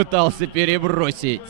Пытался перебросить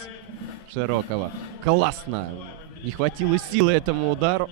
Широкого. Классно. Не хватило силы этому удару.